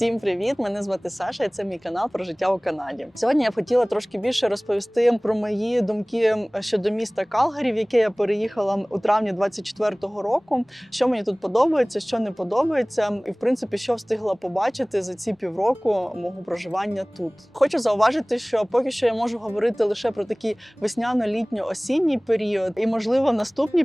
Всім привіт! Мене звати Саша, і це мій канал про життя у Канаді. Сьогодні я б хотіла трошки більше розповісти про мої думки щодо міста Калгарі, в яке я переїхала у травні 24-го року. Що мені тут подобається, що не подобається, і в принципі, що встигла побачити за ці півроку мого проживання тут. Хочу зауважити, що поки що я можу говорити лише про такий весняно-літньо-осінній період, і можливо наступні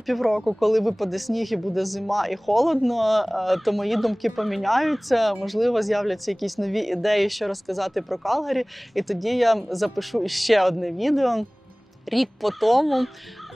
півроку, коли випаде сніг і буде зима і холодно, е, то мої думки поміняються. Можливо, з'являться якісь нові ідеї, що розказати про Калгарі. І тоді я запишу ще одне відео рік по тому,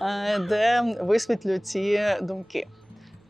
е, де висвітлю ці думки.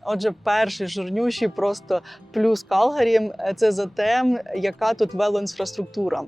Отже, перший жирнющий просто плюс Калгарі е, це за те, яка тут велоінфраструктура.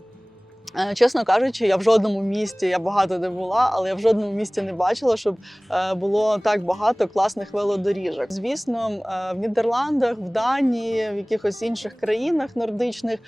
Е, Чесно кажучи, я в жодному місті, я багато де була, але я в жодному місті не бачила, щоб е, було так багато класних велодоріжок. Звісно, е, в Нідерландах, в Данії, в якихось інших країнах нордичних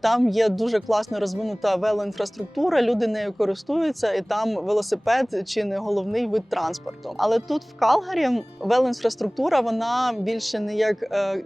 там є дуже класно розвинута велоінфраструктура. Люди нею користуються, і там велосипед чи не головний вид транспорту. Але тут в Калгарі велоінфраструктура вона більше не як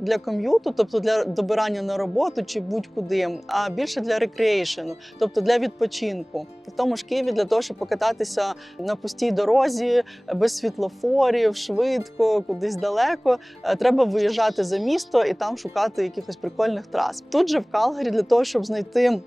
для ком'юту, тобто для добирання на роботу чи будь-куди, а більше для рекреейшену, тобто для відпочинку. В тому ж Києві для того, щоб покататися на пустій дорозі, без світлофорів, швидко, кудись далеко, е, треба виїжджати за місто і там шукати якихось прикольних трас. Тут же в Калгарі для того, щоб знайти.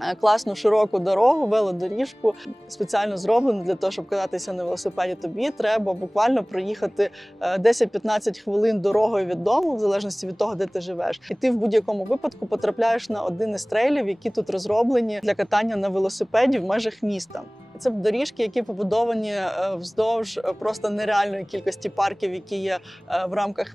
Е, Класну широку дорогу, велодоріжку спеціально зроблену для того, щоб кататися на велосипеді. Тобі треба буквально проїхати е, 10-15 хвилин дорогою від дому, в залежності від того, де ти живеш. І ти в будь-якому випадку потрапляєш на один із трейлів, які тут розроблені для катання на велосипеді в межах міста. Це доріжки, які побудовані е, вздовж е, просто нереальної кількості парків, які є е, в рамках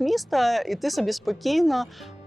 міста, і ти собі спокійно.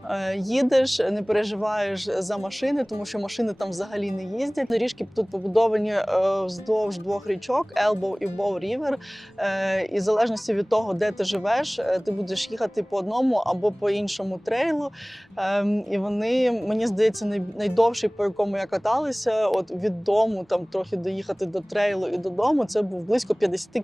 Е, Їдеш, не переживаєш за машини, тому що машини там взагалі не їздять. Доріжки тут побудовані е, вздовж двох річок Elbow і River. Е, І в залежності від того, де ти живеш, е, ти будеш їхати по одному або по іншому трейлу. Ем, І вони, мені здається, най- найдовший, по якому я каталася, от від дому там трохи доїхати до трейлу і додому, це був близько 50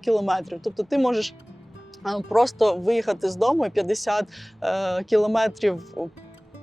кілометрів. Тобто ти можеш просто виїхати з дому і 50 е, кілометрів.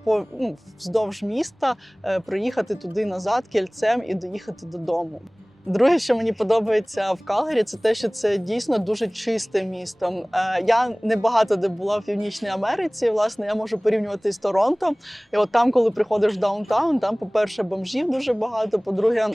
По ну, вздовж міста е, проїхати туди назад кільцем і доїхати додому. Друге, що мені подобається в Калгарі, це те, що це дійсно дуже чисте місто. Е, Я не багато де була в Північній Америці. Власне, я можу порівнювати з Торонто. І от там, коли приходиш в даунтаун, там, по-перше, бомжів дуже багато. По-друге,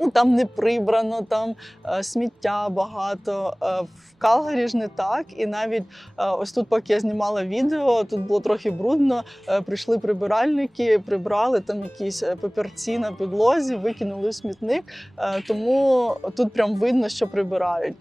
ну там не прибрано, там е, сміття багато. Е, В Калгарі ж не так. І навіть е, ось тут, поки я знімала відео, тут було трохи брудно. е, Прийшли прибиральники, прибрали там якісь е, папірці на підлозі, викинули смітник. Е, Тому тут прям видно, що прибирають.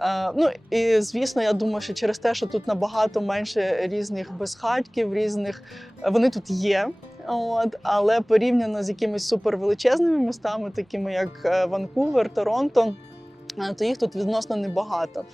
Е, Ну і звісно, я думаю, що через те, що тут набагато менше різних безхатьків, різних вони тут є. От, але порівняно з якимись супервеличезними містами, такими як е, Ванкувер, Торонто. е, То їх тут відносно небагато.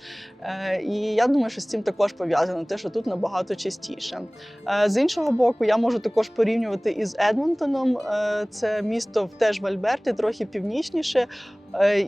Е, І я думаю, що з цим також пов'язано, те, що тут набагато чистіше. Е, З іншого боку, я можу також порівнювати із Едмонтоном. Це місто теж в Альберті, трохи північніше.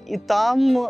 І там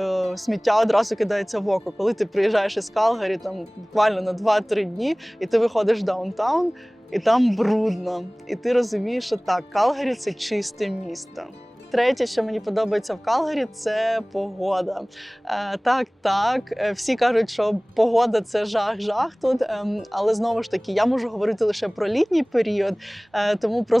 сміття одразу кидається в око. Коли ти приїжджаєш із Калгарі, там буквально на 2-3 дні, і ти виходиш в даунтаун, і там брудно. І ти розумієш, що так, Калгарі це чисте місто. Третє, що мені подобається в Калгарі, це погода. Е, так, так, е, всі кажуть, що погода це жах-жах тут. ем, але знову ж таки, я можу говорити лише про літній період, е, тому про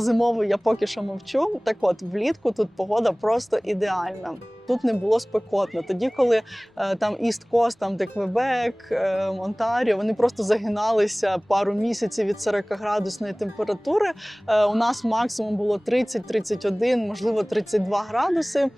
зимовий я поки що мовчу. Так от, влітку тут погода просто ідеальна. Тут не було спекотно. Тоді, коли е, там Іст Кост, там де Квебек, е, Онтаріо, вони просто загиналися пару місяців від 40 градусної температури. Е, у нас максимум було 30-31, можливо, 32 градуси.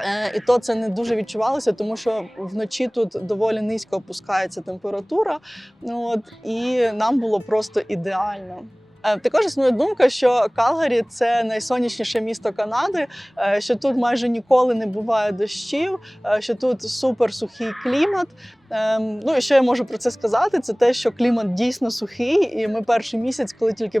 І то це не дуже відчувалося, тому що вночі тут доволі низько опускається температура. От, і нам було просто ідеально. Е, Також існує думка, що Калгарі це найсонячніше місто Канади, е, що тут майже ніколи не буває дощів, е, що тут суперсухий клімат. Ем, Ну і що я можу про це сказати? Це те, що клімат дійсно сухий, і ми перший місяць, коли тільки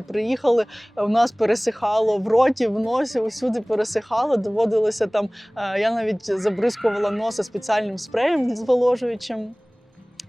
приїхали, у нас пересихало в роті, в носі, усюди пересихало. Доводилося там. Я навіть забризкувала носа спеціальним спреєм зволожуючим.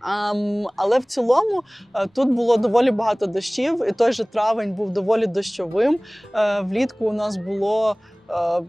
Ам, але в цілому е, тут було доволі багато дощів, і той же травень був доволі дощовим. Е, Влітку у нас було е,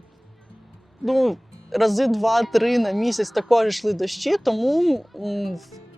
ну, рази два-три на місяць також йшли дощі, тому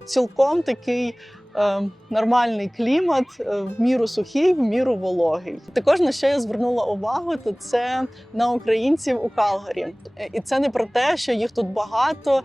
цілком такий. Е, Нормальний клімат, е, в міру сухий, в міру вологий. Також на що я звернула увагу, то це на українців у Калгарі. Е, І це не про те, що їх тут багато,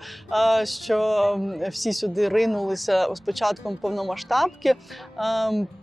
що всі сюди ринулися з початком повномасштабки.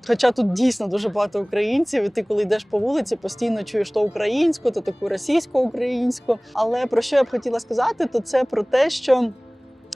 Хоча тут дійсно дуже багато українців, і ти, коли йдеш по вулиці, постійно чуєш то українську, то таку російсько-українську. Але про що я б хотіла сказати, то це про те, що.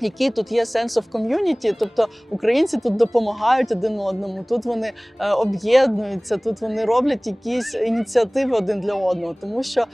Який тут є sense of community, тобто українці тут допомагають один одному, тут вони е, об'єднуються, тут вони роблять якісь ініціативи один для одного. Тому що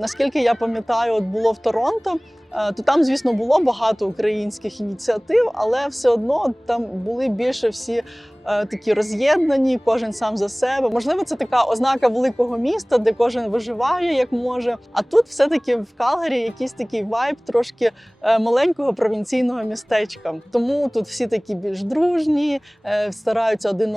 наскільки я пам'ятаю, от було в Торонто, то там, звісно, було багато українських ініціатив, але все одно там були більше всі е, такі роз'єднані, кожен сам за себе. Можливо, це така ознака великого міста, де кожен виживає як може. А тут все-таки в Калгарі якийсь такий вайб трошки е, маленького провінційного містечка. Тому тут всі такі більш дружні, е, стараються один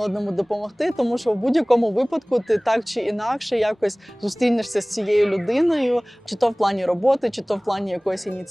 одному допомогти, тому що в будь-якому випадку ти так чи інакше якось зустрінешся з цією людиною, чи то в плані роботи, чи то в плані якоїсь ініціативи.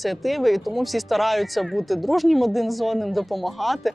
І тому всі стараються бути дружнім один з одним, допомагати.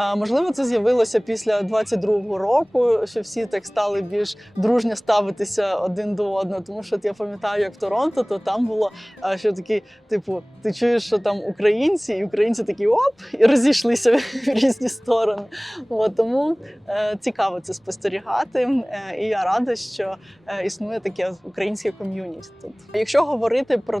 Можливо, це з'явилося після 22-го року, що всі так стали більш дружньо ставитися один до одного. Тому що я пам'ятаю, як в Торонто, то там було що такий, типу, ти чуєш, що там українці, і українці такі оп, і розійшлися в різні сторони. От, тому е, цікаво це спостерігати. Е, і я рада, що е, існує таке українське ком'юніті тут. Якщо говорити про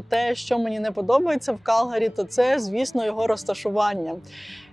те, що мені не подобається в Калгарі, то це, звісно, його розташування.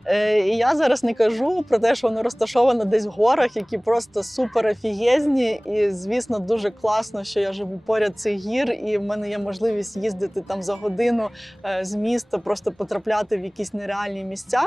Е, І я зараз не кажу про те, що воно розташовано десь в горах, які просто супер офігезні. І звісно, дуже класно, що я живу поряд цих гір, і в мене є можливість їздити там за годину е, з міста, просто потрапляти в якісь нереальні місця.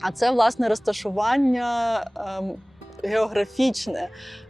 А це власне розташування ем, географічне.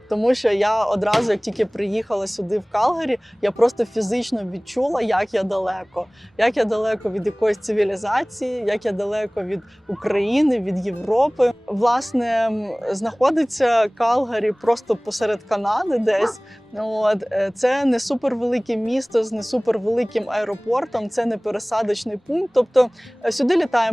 Тому що я одразу, як тільки приїхала сюди в Калгарі, я просто фізично відчула, як я далеко, як я далеко від якоїсь цивілізації, як я далеко від України, від Європи. Власне, знаходиться Калгарі просто посеред Канади, десь. От е, це не супервелике місто з не супервеликим аеропортом, це не пересадочний пункт. Тобто е, сюди літає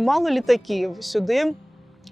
мало літаків, сюди.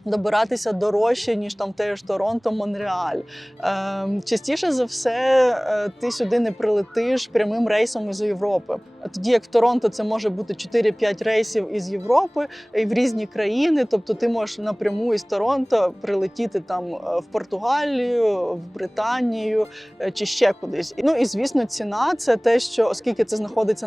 Добиратися дорожче, ніж там теж Торонто, Монреаль. Ем, частіше за все, е, ти сюди не прилетиш прямим рейсом із Європи. Тоді як в Торонто це може бути 4-5 рейсів із Європи і в різні країни. Тобто ти можеш напряму із Торонто прилетіти там е, в Португалію, в Британію е, чи ще кудись. Ну і звісно, ціна це те, що оскільки це знаходиться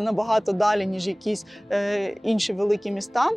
набагато далі, ніж якісь е, інші великі міста.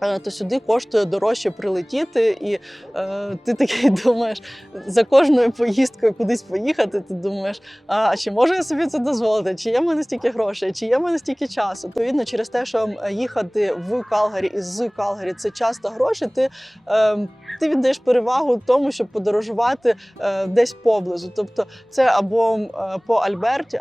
То сюди коштує дорожче прилетіти, і е, ти такий думаєш, за кожною поїздкою кудись поїхати, ти думаєш, а чи можу я собі це дозволити? Чи є в мене стільки грошей, чи є в мене стільки часу? Відповідно, через те, що їхати в Калгарі і з Калгарі це часто гроші, ти, е, ти віддаєш перевагу тому, щоб подорожувати е, десь поблизу. Тобто, це або е, по Альберті.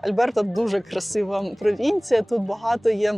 Альберта дуже красива провінція. Тут багато є.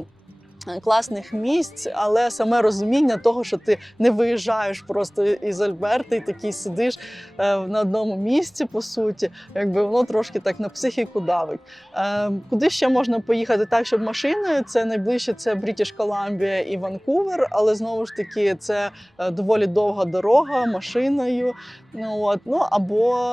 Е, Класних місць, але саме розуміння того, що ти не виїжджаєш просто із Альберти і такий сидиш е, на одному місці, по суті, якби воно трошки так на психіку давить. Е, Куди ще можна поїхати так, щоб машиною? Це найближче це Брітіш Колумбія і Ванкувер, але знову ж таки це доволі довга дорога машиною. Ну от ну або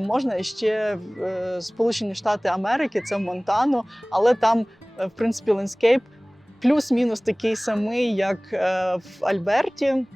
можна ще в Сполучені Штати Америки, це в Монтану, але там, в принципі, ландскейп плюс-мінус такий самий, як е, в Альберті.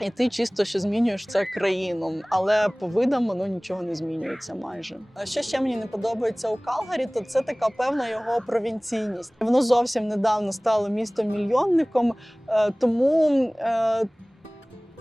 І ти чисто ще змінюєш це країну, але по видам воно нічого не змінюється майже. Що ще мені не подобається у Калгарі, то це така певна його провінційність. Воно зовсім недавно стало містом мільйонником, е, тому е,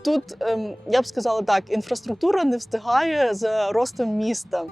тут ем, я б сказала так: інфраструктура не встигає за ростом міста.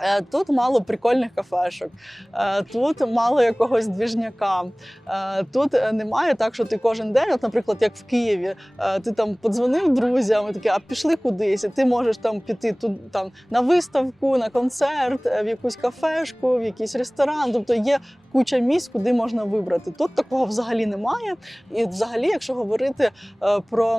Е, Тут мало прикольних кафешок, е, тут мало якогось двіжняка. Е, Тут немає так, що ти кожен день, от, наприклад, як в Києві, ти там подзвонив друзям, і такі, а пішли кудись, і ти можеш там піти тут там на виставку, на концерт, в якусь кафешку, в якийсь ресторан. Тобто є куча місць, куди можна вибрати. Тут такого взагалі немає. І взагалі, якщо говорити е, про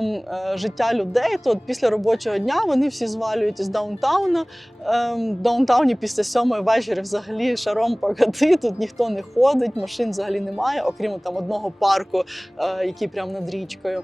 е, життя людей, то от після робочого дня вони всі звалюють із даунтауна. Ем, даунтауні після сьомої вечора взагалі шаром покати, тут ніхто не ходить, машин взагалі немає, окрім там одного парку, е, який прямо над річкою.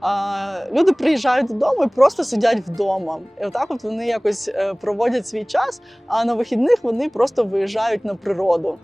А люди приїжджають додому і просто сидять вдома. І отак от вони якось проводять свій час, а на вихідних вони просто виїжджають на природу.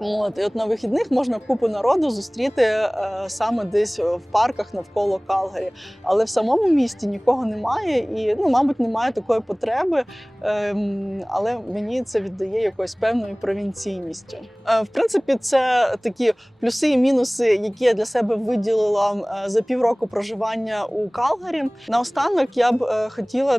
От, і от на вихідних можна купу народу зустріти е, саме десь в парках навколо Калгарі. Але в самому місті нікого немає, і ну, мабуть, немає такої потреби. Ем, але мені це віддає якоюсь певною провінційністю. Е, в принципі, це такі плюси і мінуси, які я для себе виділила е, за півроку проживання у Калгарі. Наостанок я б е, хотіла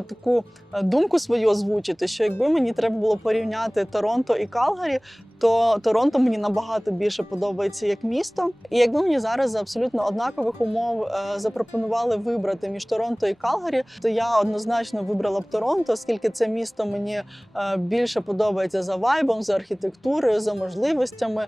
таку е, думку свою озвучити, що якби мені треба було порівняти Торонто і Калгарі, то Торонто мені набагато більше подобається як місто. І якби мені зараз за абсолютно однакових умов е, запропонували вибрати між Торонто і Калгарі, то я однозначно вибрала б Торонто, оскільки це місто мені е, більше подобається за вайбом, за архітектурою, за можливостями.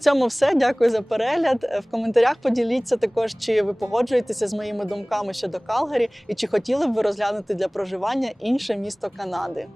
Цьому все. Дякую за перегляд. Е, В коментарях поділіться також, чи ви погоджуєтеся з моїми думками щодо Калгарі, і чи хотіли б ви розглянути для проживання інше місто Канади.